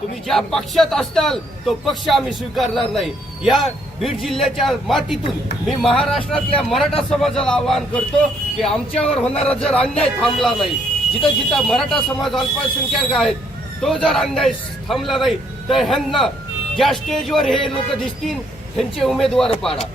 तुम्ही ज्या पक्षात असताल तो पक्ष आम्ही स्वीकारणार नाही. या बीड जिल्ह्याच्या मातीतून मी महाराष्ट्रातल्या मराठा समाजाला आवाहन करतो की आमच्यावर होणारा जर अन्याय थांबला नाही जिथं जिथं मराठा समाज अल्पसंख्याक आहेत तो जर अन्याय थांबला नाही तर ह्यांना ज्या स्टेजवर हे लोक दिसतील त्यांचे उमेदवार पाडा.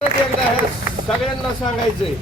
एकदा ह्या सगळ्यांना सांगायचंय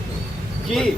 की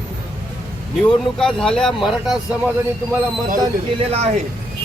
निवडणुका झाल्या मराठा समाजाने तुम्हाला मतदान केलेलं आहे.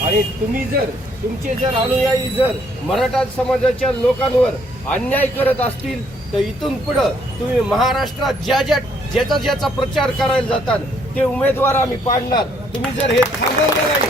आणि तुम्ही जर तुमचे जर अनुयायी जर मराठा समाजाच्या लोकांवर अन्याय करत असतील तर इथून पुढं तुम्ही महाराष्ट्रात ज्या ज्या ज्याचा ज्याचा प्रचार करायला जातात ते उमेदवार आम्ही पाडणार. तुम्ही जर हे थांबवलं नाही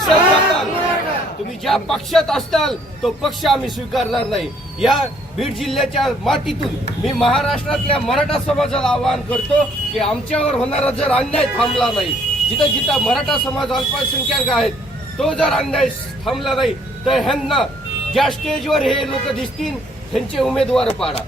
तर तुम्ही ज्या पक्षात असताल तो पक्ष आम्ही स्वीकारणार नाही. या बीड जिल्ह्याच्या मातीतून मी महाराष्ट्रातल्या मराठा समाजाला आवाहन करतो की आमच्यावर होणारा जर अन्याय थांबला नाही जिथं जिथं मराठा समाज अल्पसंख्याक आहेत तो जर अन्याय थांबला नाही तर ह्यांना ज्या स्टेजवर हे लोक दिसतील त्यांचे उमेदवार पाडा.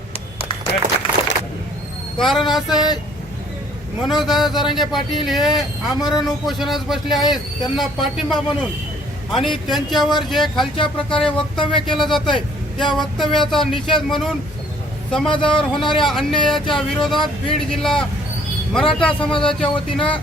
कारण असं आहे मनोजदादा जरांगे पाटील हे आमरण उपोषणास बसले आहेत त्यांना पाठिंबा म्हणून आणि त्यांच्यावर जे खालच्या प्रकारे वक्तव्य केलं जात आहे त्या वक्तव्याचा निषेध म्हणून समाजावर होणाऱ्या अन्यायाच्या विरोधात बीड जिल्हा मराठा समाजाच्या वतीनं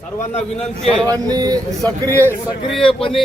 सर्वांना विनंती आहे. सर्वांनी सक्रिय सक्रियपणे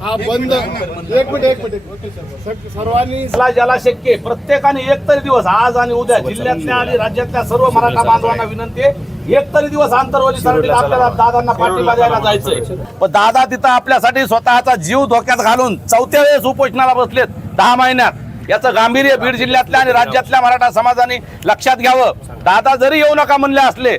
हा बंद एक मिनिट एक मिनिट सर्वांनी ज्याला शक्य प्रत्येकाने एक तरी दिवस आज आणि उद्या जिल्ह्यातल्या आणि राज्यातल्या सर्व मराठा बांधवांना विनंती आहे. एक तरी दिवस आंतरवलीसाठी आपल्याला दादांना पाठिंबा द्यायला जायचंय. पण दादा तिथं आपल्यासाठी स्वतःचा जीव धोक्यात घालून चौथ्या वेळेस उपोषणाला बसलेत दहा महिन्यात. याचं गांभीर्य बीड जिल्ह्यातल्या आणि राज्यातल्या मराठा समाजाने लक्षात घ्यावं. दादा जरी येऊ नका म्हणले असले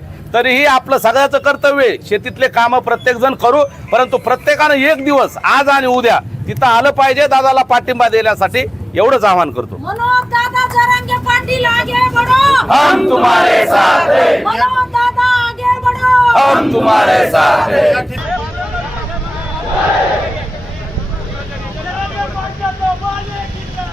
तरीही आपलं सगळ्याचं कर्तव्य. शेतीतले कामं प्रत्येक जण करू परंतु प्रत्येकानं एक दिवस आज आणि उद्या तिथं आलं पाहिजे दादाला पाठिंबा देण्यासाठी एवढंच आवाहन करतो. मनोज दादा जरंगे पाटिल आगे बढ़ो. हम तुम्हारे साथ हैं मनोज दादा आगे बढ़ो हम तुम्हारे साथ हैं।